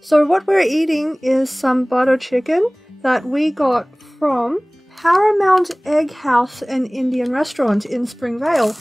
So what we're eating is some butter chicken that we got from Paramount Egg House and Indian Restaurant in Springvale.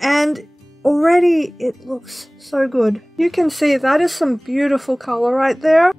And already it looks so good. You can see that is some beautiful color right there.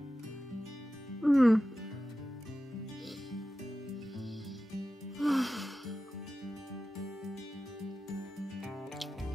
Mmm.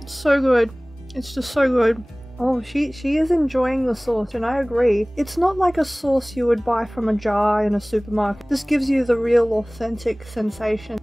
so good. It's just so good. Oh, she, she is enjoying the sauce, and I agree. It's not like a sauce you would buy from a jar in a supermarket. This gives you the real authentic sensation.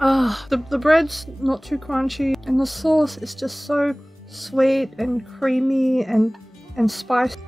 Ah, the, the bread's not too crunchy, and the sauce is just so sweet and creamy and, and spicy.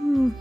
Mm.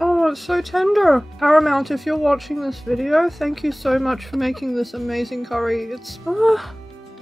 Oh, it's so tender! Paramount, if you're watching this video, thank you so much for making this amazing curry. It's, ah,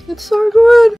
it's so good!